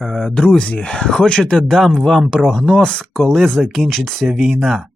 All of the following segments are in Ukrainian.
Е, Друзі, хочете дам вам прогноз, коли закінчиться війна.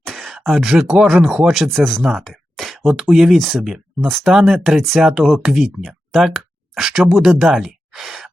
Адже кожен хоче це знати. От уявіть собі, настане 30 квітня, так? Що буде далі?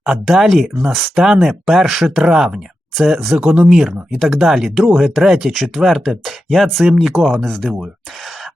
А далі настане 1 травня. Це закономірно і так далі. Друге, третє, четверте. Я цим нікого не здивую.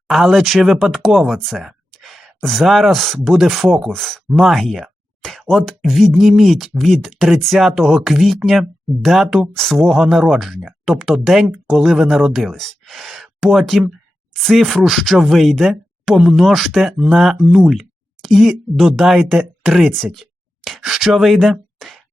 Але чи випадково це? Зараз буде фокус, магія. От відніміть від 30 квітня дату свого народження, тобто день, коли ви народились. Потім цифру, що вийде, помножте на 0 і додайте 30. Що вийде?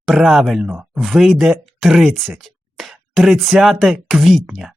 Правильно, вийде 30. 30 квітня.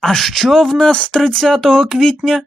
А що в нас 30 квітня?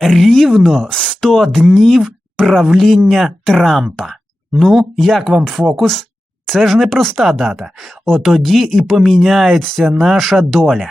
Рівно 100 днів правління Трампа. Ну, як вам фокус? Це ж непроста дата. Отоді і поміняється наша доля.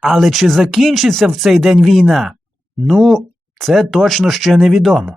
Але чи закінчиться в цей день війна? Ну, це точно ще невідомо.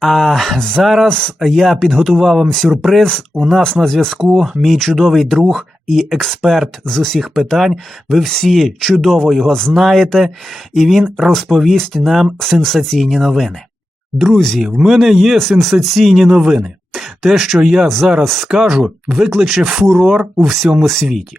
А зараз я підготував вам сюрприз. У нас на зв'язку мій чудовий друг і експерт з усіх питань. Ви всі чудово його знаєте, і він розповість нам сенсаційні новини. Друзі, в мене є сенсаційні новини. Те, що я зараз скажу, викличе фурор у всьому світі.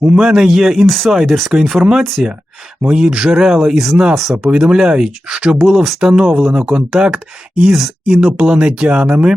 У мене є інсайдерська інформація. Мої джерела із НАСА повідомляють, що було встановлено контакт із інопланетянами,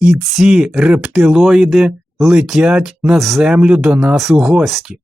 і ці рептилоїди летять на Землю до нас у гості.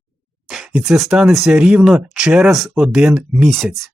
І це станеться рівно через один місяць.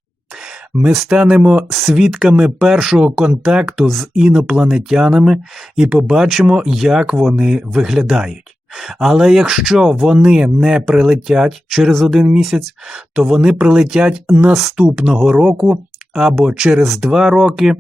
Ми станемо свідками першого контакту з інопланетянами і побачимо, як вони виглядають. Але якщо вони не прилетять через один місяць, то вони прилетять наступного року або через два роки,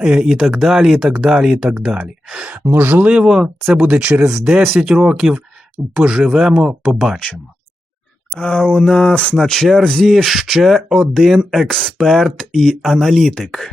е, і так далі, і так далі, і так далі. Можливо, це буде через 10 років. Поживемо, побачимо. А у нас на черзі ще один експерт і аналітик.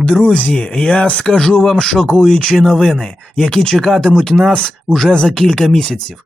Друзі, я скажу вам шокуючі новини, які чекатимуть нас уже за кілька місяців.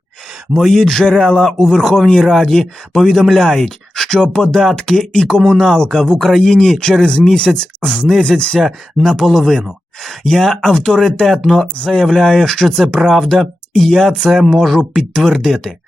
Мої джерела у Верховній Раді повідомляють, що податки і комуналка в Україні через місяць знизяться наполовину. Я авторитетно заявляю, що це правда, і я це можу підтвердити.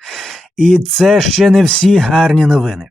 І це ще не всі гарні новини.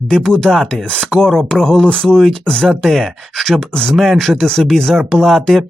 Депутати скоро проголосують за те, щоб зменшити собі зарплати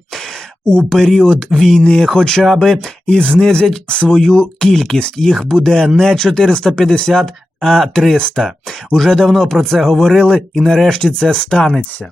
у період війни, хоча би, і знизять свою кількість. Їх буде не 450, а 300. Уже давно про це говорили, і нарешті це станеться.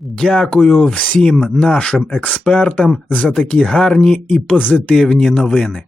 Дякую всім нашим експертам за такі гарні і позитивні новини.